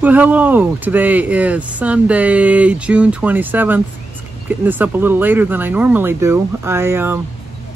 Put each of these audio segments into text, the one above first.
hello. Today is Sunday, June 27th. Getting this up a little later than I normally do. I, um,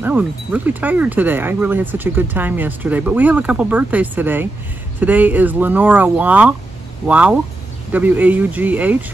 I'm really tired today. I really had such a good time yesterday. But we have a couple birthdays today. Today is Lenora Waugh. Waugh. W-A-U-G-H.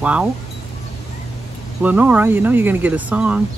Waugh. Lenora, you know you're going to get a song.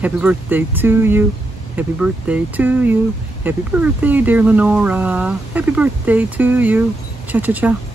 Happy birthday to you. Happy birthday to you. Happy birthday, dear Lenora. Happy birthday to you. Cha-cha-cha.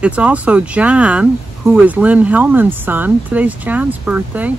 It's also John, who is Lynn Hellman's son. Today's John's birthday.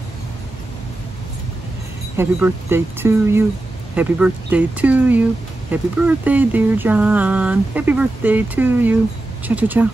Happy birthday to you. Happy birthday to you. Happy birthday, dear John. Happy birthday to you. Cha-cha-cha.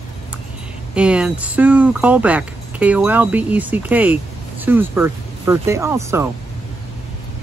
And Sue Kolbeck, K-O-L-B-E-C-K. Sue's birth birthday also.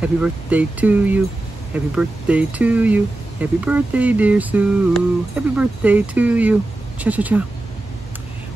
Happy birthday to you. Happy birthday to you. Happy birthday, dear Sue. Happy birthday to you. Cha-cha-cha.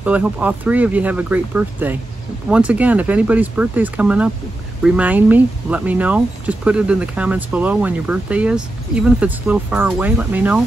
Well, I hope all three of you have a great birthday. Once again, if anybody's birthday is coming up, remind me, let me know. Just put it in the comments below when your birthday is. Even if it's a little far away, let me know.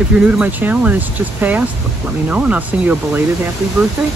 If you're new to my channel and it's just passed, let me know and I'll sing you a belated happy birthday.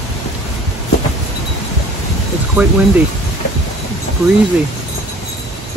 It's quite windy. It's breezy.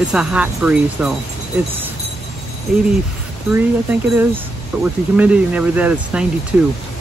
It's a hot breeze though. It's 83, I think it is. But with the humidity and everything, it's 92 but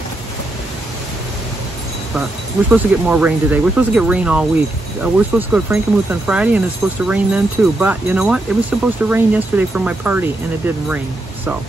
we're supposed to get more rain today. We're supposed to get rain all week. Uh, we're supposed to go to Frankenmuth on Friday and it's supposed to rain then too. But you know what? It was supposed to rain yesterday for my party and it didn't rain. So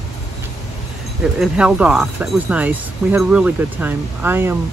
it, it held off. That was nice. We had a really good time. I am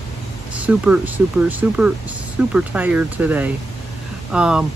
super, super, super, super tired today. Um,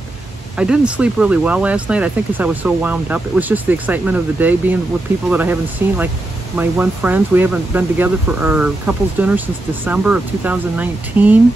I didn't sleep really well last night. I think because I was so wound up. It was just the excitement of the day, being with people that I haven't seen. Like my one friends. We haven't been together for our couples dinner since December of 2019.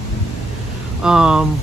Um,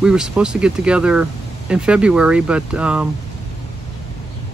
we were supposed to get together in February, but um,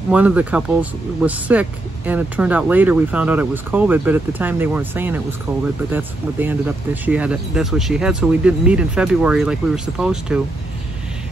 one of the couples was sick, and it turned out later we found out it was COVID. But at the time they weren't saying it was COVID, but that's what they ended up that she had. That's what she had. So we didn't meet in February like we were supposed to,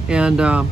and. Uh,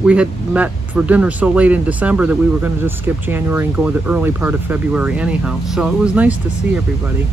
we had met for dinner so late in December that we were going to just skip January and go to the early part of February anyhow. So it was nice to see everybody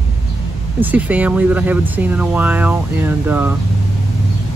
and see family that I haven't seen in a while and uh,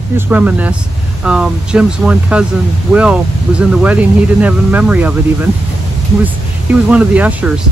just reminisce. Um, Jim's one cousin, Will, was in the wedding. He didn't have a memory of it even. he was he was one of the ushers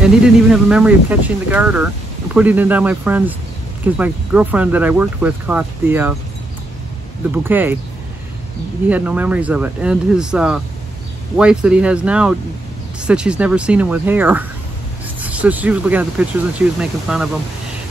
and he didn't even have a memory of catching the garter and putting it on my friend's because my girlfriend that I worked with caught the uh, the bouquet he had no memories of it. And his uh, wife that he has now said she's never seen him with hair. so she was looking at the pictures and she was making fun of him.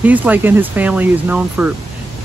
He's like in his family, he's known for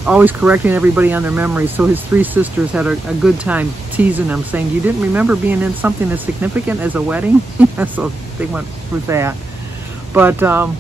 always correcting everybody on their memories. So his three sisters had a, a good time teasing him, saying, you didn't remember being in something as significant as a wedding? so they went with that. But um,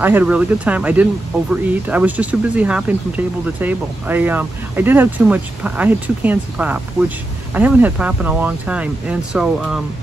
I had a really good time. I didn't overeat. I was just too busy hopping from table to table. I um, I did have too much. I had two cans of pop, which I haven't had pop in a long time, and so um,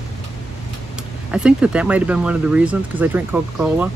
I think that that might have been one of the reasons because I drink Coca-Cola,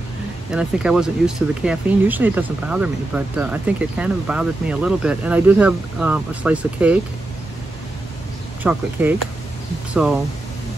and I think I wasn't used to the caffeine. Usually it doesn't bother me, but uh, I think it kind of bothered me a little bit. And I did have um, a slice of cake, chocolate cake, so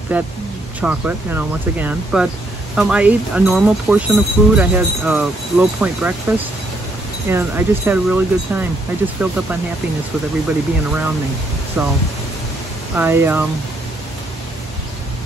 that chocolate, you know, once again, but um, I ate a normal portion of food. I had a low point breakfast and I just had a really good time. I just filled up on happiness with everybody being around me. So I, um,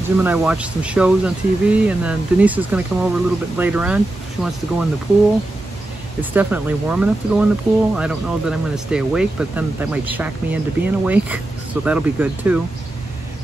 Jim and I watched some shows on TV and then Denise is going to come over a little bit later on. She wants to go in the pool. It's definitely warm enough to go in the pool. I don't know that I'm going to stay awake, but then that might shock me into being awake. So that'll be good too.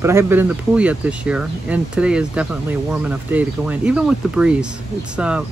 But I haven't been in the pool yet this year, and today is definitely a warm enough day to go in, even with the breeze. It's, uh,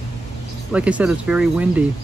like I said, it's very windy,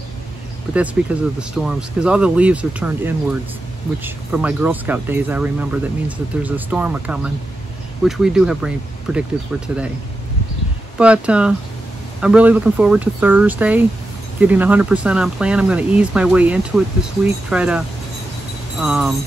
but that's because of the storms, because all the leaves are turned inwards, which from my Girl Scout days I remember that means that there's a storm a coming, which we do have rain predicted for today. But uh, I'm really looking forward to Thursday, getting 100% on plan. I'm going to ease my way into it this week, try to um,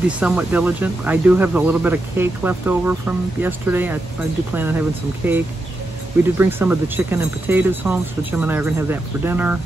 be somewhat diligent. I do have a little bit of cake left over from yesterday. I, I do plan on having some cake. We did bring some of the chicken and potatoes home, so Jim and I are going to have that for dinner.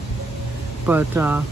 But uh,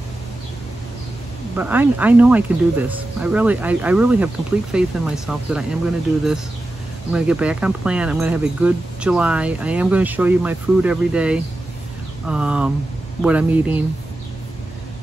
but I, I know I can do this. I really I, I really have complete faith in myself that I am going to do this. I'm going to get back on plan. I'm going to have a good July. I am going to show you my food every day. Um, what I'm eating.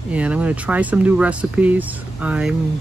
And I'm going to try some new recipes. I'm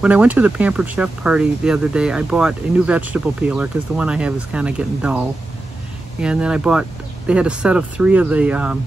when I went to the Pampered Chef party the other day, I bought a new vegetable peeler because the one I have is kind of getting dull. And then I bought, they had a set of three of the um,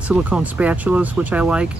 silicone spatulas, which I like,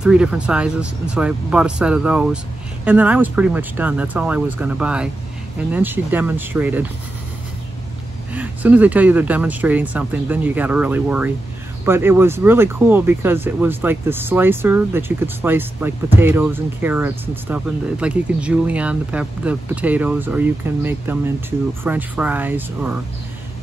three different sizes. And so I bought a set of those. And then I was pretty much done. That's all I was going to buy. And then she demonstrated. as soon as they tell you they're demonstrating something, then you got to really worry. But it was really cool because it was like the slicer that you could slice like potatoes and carrots and stuff. And like you can julienne the, the potatoes or you can make them into french fries or,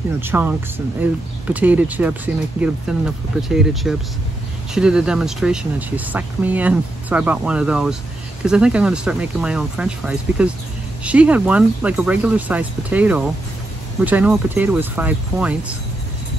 you know, chunks and uh, potato chips. You know, you can get them thin enough for potato chips. She did a demonstration and she sucked me in. So I bought one of those because I think I'm going to start making my own french fries because she had one like a regular sized potato, which I know a potato is five points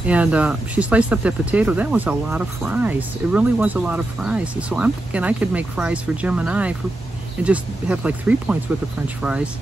and uh, she sliced up that potato. That was a lot of fries. It really was a lot of fries. So I'm thinking I could make fries for Jim and I for, and just have like three points worth of french fries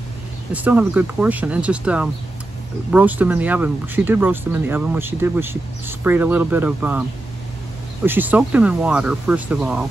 and still have a good portion and just um, roast them in the oven. She did roast them in the oven. What she did was she sprayed a little bit of, um, well, she soaked them in water, first of all,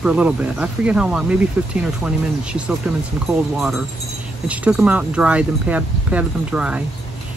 for a little bit. I forget how long, maybe 15 or 20 minutes. She soaked them in some cold water. And she took them out and dried them, pad, patted them dry.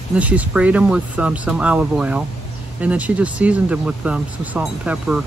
And then she sprayed them with um, some olive oil. And then she just seasoned them with um, some salt and pepper.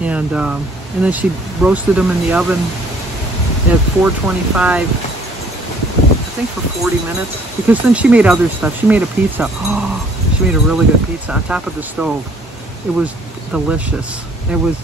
And, um, and then she roasted them in the oven at 425, I think for 40 minutes. Because then she made other stuff. She made a pizza. Oh, she made a really good pizza on top of the stove. It was delicious. It was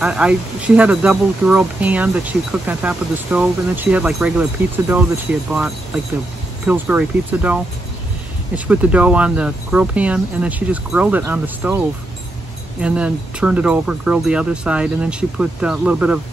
I, I, she had a double grill pan that she cooked on top of the stove and then she had like regular pizza dough that she had bought like the Pillsbury pizza dough. And she put the dough on the grill pan and then she just grilled it on the stove and then turned it over, grilled the other side, and then she put a little bit of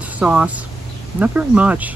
sauce, not very much,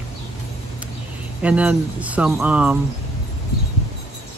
and then some, um,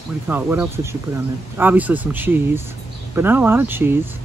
what do you call it? What else did she put on there? Obviously some cheese, but not a lot of cheese.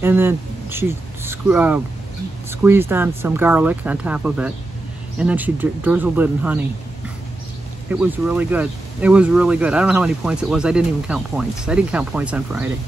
And then she uh, squeezed on some garlic on top of it, and then she drizzled it in honey. It was really good. It was really good. I don't know how many points it was. I didn't even count points. I didn't count points on Friday.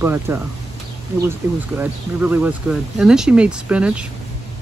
But uh, it was it was good. It really was good. And then she made spinach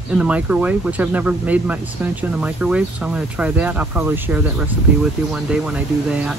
in the microwave, which I've never made my spinach in the microwave, so I'm going to try that. I'll probably share that recipe with you one day when I do that.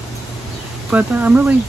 But uh, I'm really,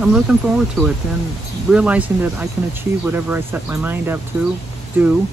I'm looking forward to it and realizing that I can achieve whatever I set my mind up to do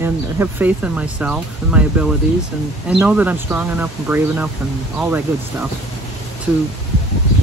and have faith in myself and my abilities and, and know that I'm strong enough and brave enough and all that good stuff to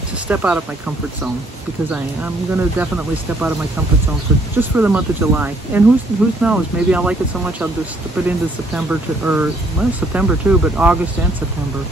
to step out of my comfort zone because I am going to definitely step out of my comfort zone for just for the month of July. And who's who knows? Maybe I'll like it so much I'll just slip it into September to or well September too but August and September.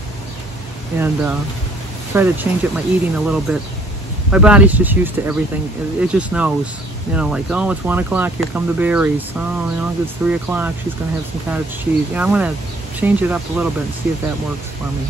And uh, try to change up my eating a little bit. My body's just used to everything. It, it just knows you know, like, oh, it's one o'clock, here come the berries. Oh, you know, it's three o'clock, she's going to have some cottage cheese. Yeah, I'm going to change it up a little bit and see if that works for me.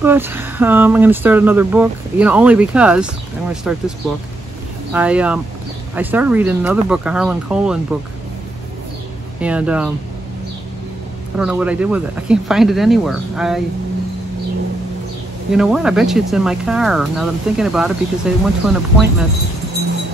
But um, I'm going to start another book, you know, only because I'm going to start this book. I um, I started reading another book, a Harlan Coben book, and um, I don't know what I did with it. I can't find it anywhere. I, you know what? I bet you it's in my car. Now that I'm thinking about it, because I went to an appointment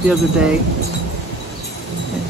the other day.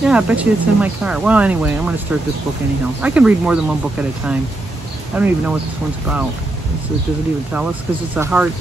Yeah, I bet you it's in my car. Well, anyway, I'm going to start this book anyhow. I can read more than one book at a time. I don't even know what this one's about. So doesn't even tell us? Because it's a hard...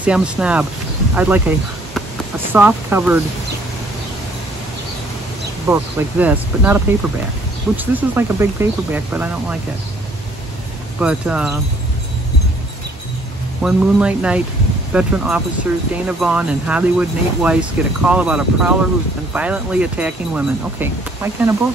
See, I'm a snob. I'd like a, a soft-covered book like this, but not a paperback. Which this is like a big paperback, but I don't like it. But, uh... One Moonlight Night Veteran officers Dana Vaughn and Hollywood Nate Weiss get a call about a prowler who's been violently attacking women. Okay, my kind of book.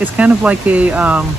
It's kind of like a, um,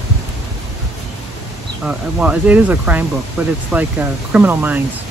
uh, well, it is a crime book, but it's like uh, Criminal Minds.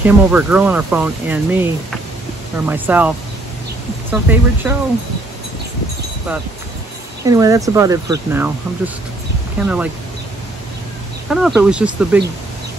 Kim over a girl on her phone and me, or myself. It's our favorite show. But anyway, that's about it for now. I'm just kind of like, I don't know if it was just the big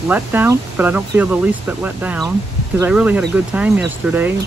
let down, but I don't feel the least bit let down because I really had a good time yesterday.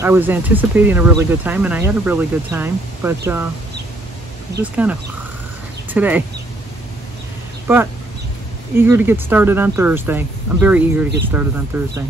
I was anticipating a really good time and I had a really good time, but uh, just kind of today. But eager to get started on Thursday. I'm very eager to get started on Thursday.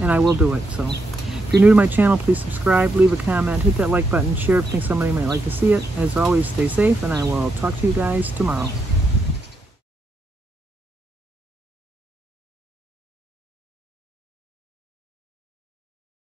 and I will do it. So if you're new to my channel, please subscribe, leave a comment, hit that like button, share if you think somebody might like to see it. As always, stay safe, and I will talk to you guys tomorrow.